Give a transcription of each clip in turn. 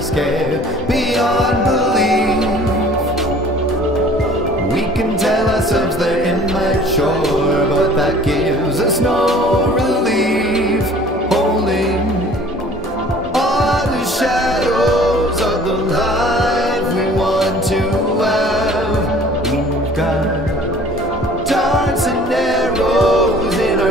scared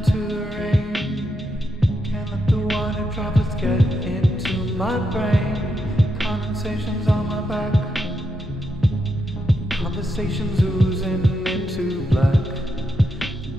into the rain. Can't let the water droplets get into my brain. Condensations on my back. Conversations oozing into black.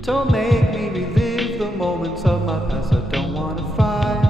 Don't make me relive the moments of my past. I don't wanna fight.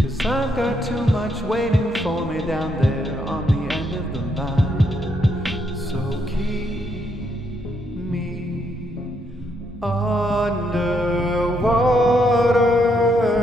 Cause I've got too much waiting for me down there on the underwater.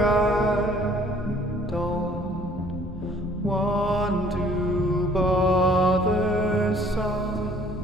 I don't want to bother someone's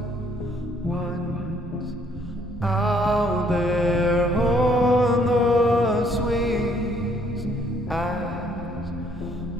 out there on the swings as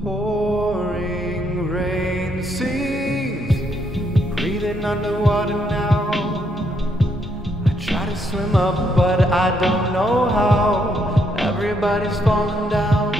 pouring rain sings. Breathing underwater up, but I don't know how. Everybody's falling down.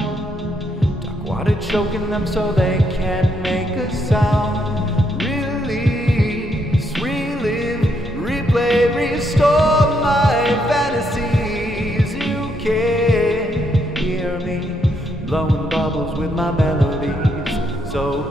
Dark water choking them so they can't make a sound. Release, relive, replay, restore my fantasies. You can hear me blowing bubbles with my melodies. So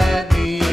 Let me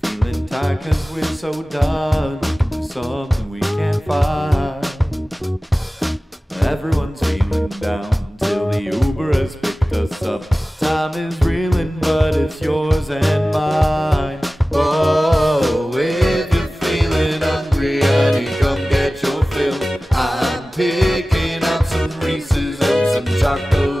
Everyone's feeling down till the Uber has picked us up. Time is reeling, but it's yours and mine. Oh, if you're feeling hungry, honey, come get your fill. I'm picking out some Reese's and some chocolate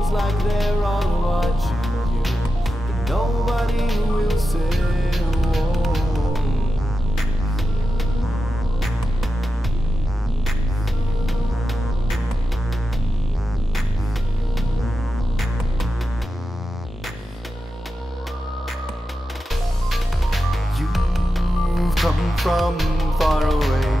come from far away.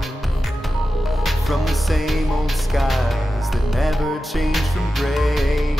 From the same old skies that never change from gray.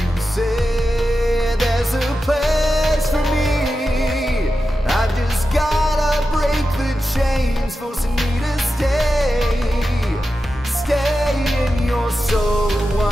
You say there's a place for me. I just gotta break the chains me to stay. Stay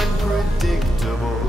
unpredictable.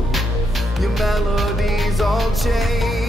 Your melodies all change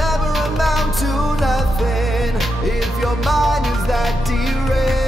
never amount to nothing if your mind is that derailed.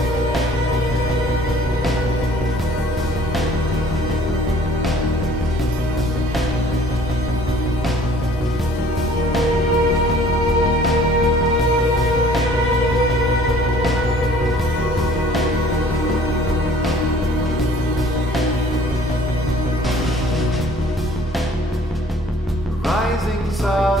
passar.